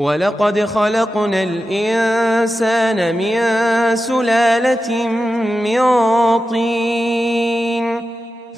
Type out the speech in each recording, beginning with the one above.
ولقد خلقنا الانسان من سلاله من طين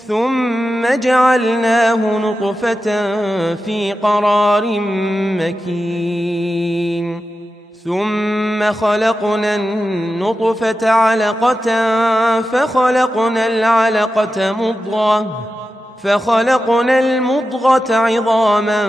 ثم جعلناه نطفه في قرار مكين ثم خلقنا النطفه علقه فخلقنا العلقه مضغه فخلقنا المضغة عظاما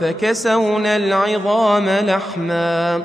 فكسونا العظام لحما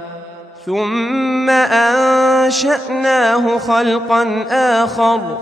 ثم أنشأناه خلقا آخر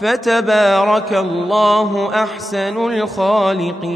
فتبارك الله أحسن الخالقين.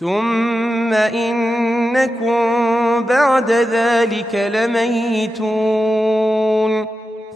ثم إنكم بعد ذلك لميتون.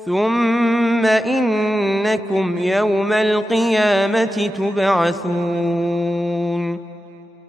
ثم انكم يوم القيامه تبعثون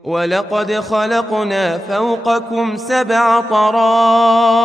ولقد خلقنا فوقكم سبع طرائق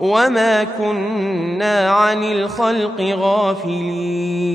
وما كنا عن الخلق غافلين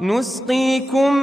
نسقيكم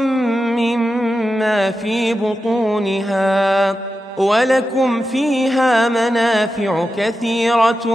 مما في بطونها ولكم فيها منافع كثيرة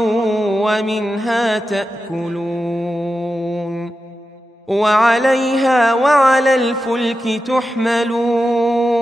ومنها تأكلون وعليها وعلى الفلك تحملون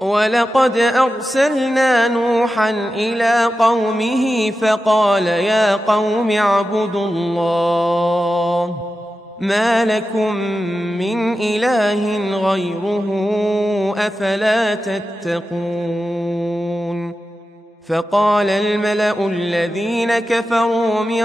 ولقد أرسلنا نوحا إلى قومه فقال يا قوم اعبدوا الله ما لكم من إله غيره أفلا تتقون فقال الملأ الذين كفروا من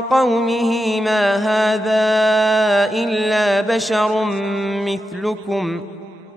قومه ما هذا إلا بشر مثلكم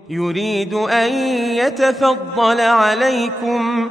يريد أن يتفضل عليكم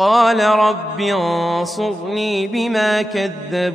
قال رب انصرني بما كذبون.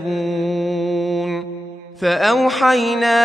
فأوحينا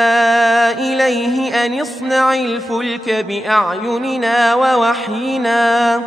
إليه أن اصنع الفلك بأعيننا ووحينا.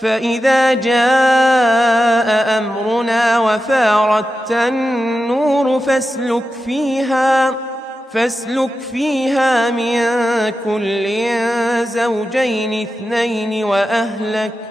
فإذا جاء أمرنا وفاردت النور فاسلك فيها فاسلك فيها من كل زوجين اثنين وأهلك.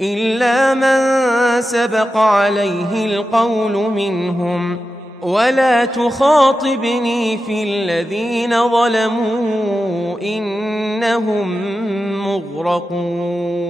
إلا من سبق عليه القول منهم ولا تخاطبني في الذين ظلموا إنهم مغرقون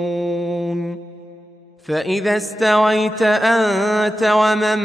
فإذا استويت أنت ومن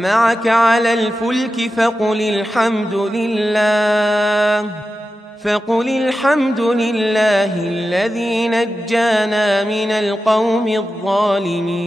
معك على الفلك فقل الحمد لله فقل الحمد لله الذي نجانا من القوم الظالمين.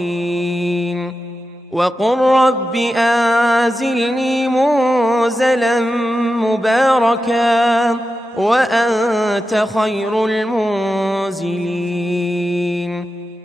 وقل رب أنزلني منزلا مباركا وأنت خير المنزلين.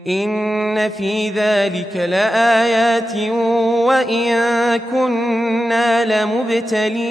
إن في ذلك لآيات وإن كنا لمبتلين.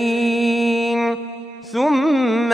ثم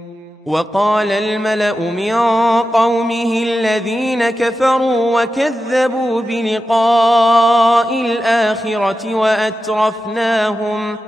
وقال الملأ من قومه الذين كفروا وكذبوا بلقاء الآخرة وأترفناهم ۖ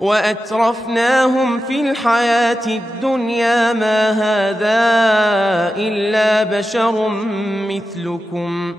وأترفناهم في الحياة الدنيا ما هذا إلا بشر مثلكم.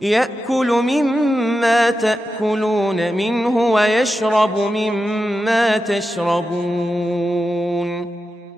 يأكل مما تأكلون منه ويشرب مما تشربون.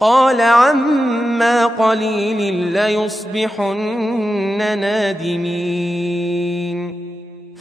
قال عما قليل ليصبحن نادمين.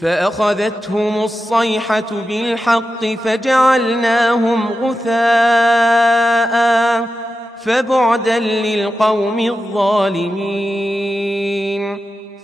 فأخذتهم الصيحة بالحق فجعلناهم غثاء فبعدا للقوم الظالمين.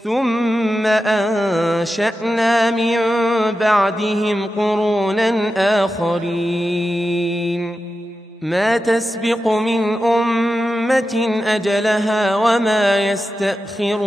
ثم أنشأنا من بعدهم قرونا آخرين. ما تسبق من أمة أجلها وما يستأخرون.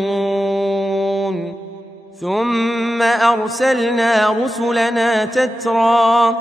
ثم أرسلنا رسلنا تترى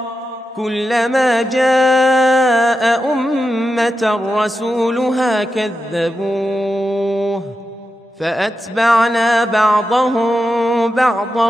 كلما جاء أمة رسولها كذبوه. فأتبعنا بعضهم بعضا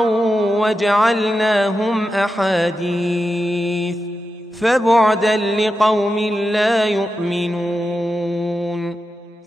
وجعلناهم أحاديث. فبعدا لقوم لا يؤمنون.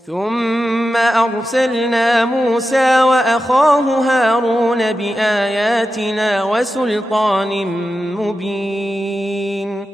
ثم أرسلنا موسى وأخاه هارون بآياتنا وسلطان مبين.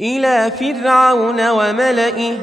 إلى فرعون وملئه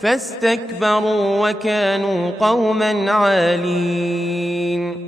فاستكبروا وكانوا قوما عالين.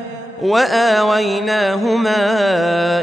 وآويناهما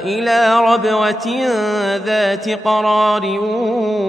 إلى ربوة ذات قرار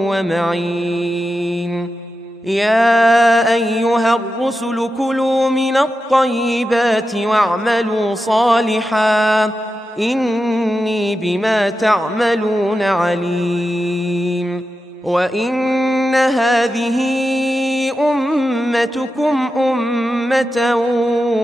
ومعين. يا أيها الرسل كلوا من الطيبات واعملوا صالحا. إني بما تعملون عليم. وإن هذه أمتكم أمة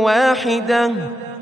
واحدة.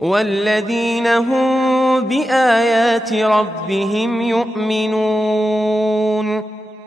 والذين هم بآيات ربهم يؤمنون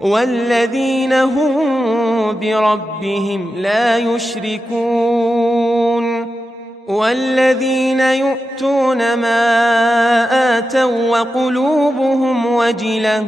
والذين هم بربهم لا يشركون والذين يؤتون ما آتوا وقلوبهم وجلة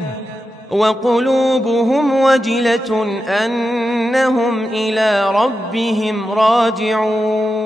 وقلوبهم وجلة أنهم إلى ربهم راجعون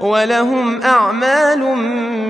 ولهم أعمال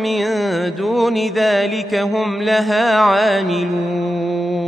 من دون ذلك هم لها عاملون.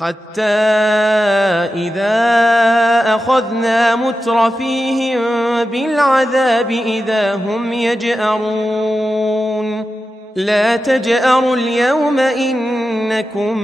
حتى إذا أخذنا مترفيهم بالعذاب إذا هم يجأرون. لا تجأروا اليوم إنكم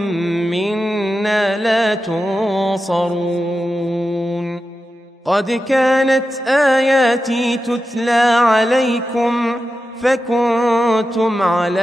منا لا تنصرون. قد كانت آياتي تتلى عليكم فكنتم على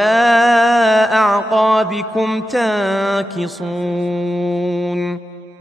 أعقابكم تنكصون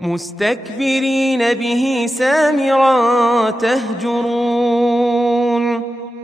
مستكبرين به سامرا تهجرون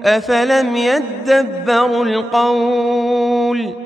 أفلم يدبروا القول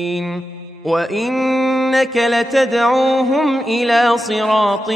وإنك لتدعوهم إلى صراط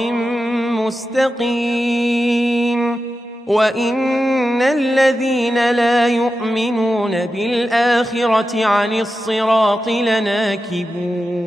مستقيم وإن الذين لا يؤمنون بالآخرة عن الصراط لناكبون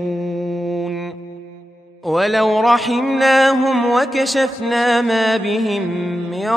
ولو رحمناهم وكشفنا ما بهم من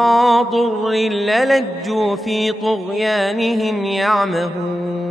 ضر للجوا في طغيانهم يعمهون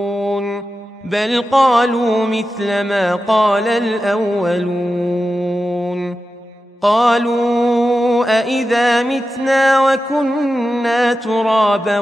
بل قالوا مثل ما قال الاولون قالوا أإذا متنا وكنا ترابا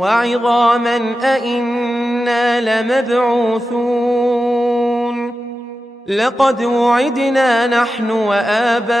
وعظاما أإنا لمبعوثون لقد وعدنا نحن وآباؤنا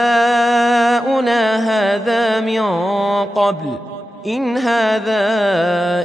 هذا من قبل إن هذا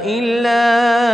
إلا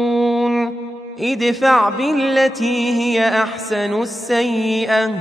ادفع بالتي هي أحسن السيئة.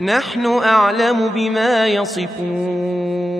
نحن أعلم بما يصفون.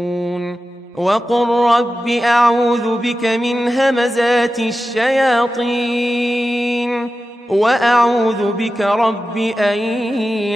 وقل رب أعوذ بك من همزات الشياطين. وأعوذ بك رب أن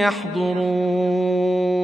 يحضرون.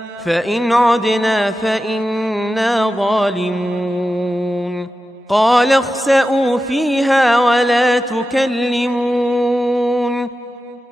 فإن عدنا فإنا ظالمون قال اخسأوا فيها ولا تكلمون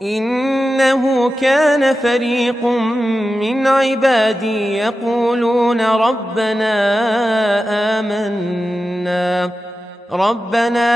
إنه كان فريق من عبادي يقولون ربنا آمنا ربنا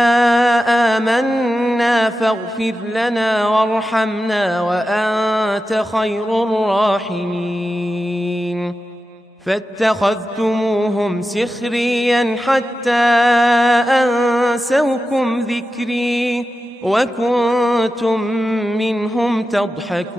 آمنا فاغفر لنا وارحمنا وأنت خير الراحمين. فاتخذتموهم سخريا حتى أنسوكم ذكري وكنتم منهم تضحكون.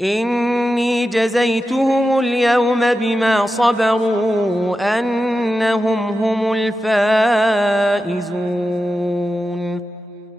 إني جزيتهم اليوم بما صبروا أنهم هم الفائزون.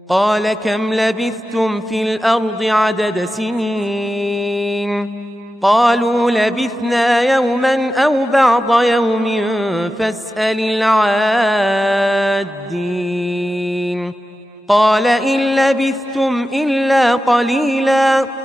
قال كم لبثتم في الأرض عدد سنين؟ قالوا لبثنا يوما أو بعض يوم فاسأل العادين. قال إن لبثتم إلا قليلاً.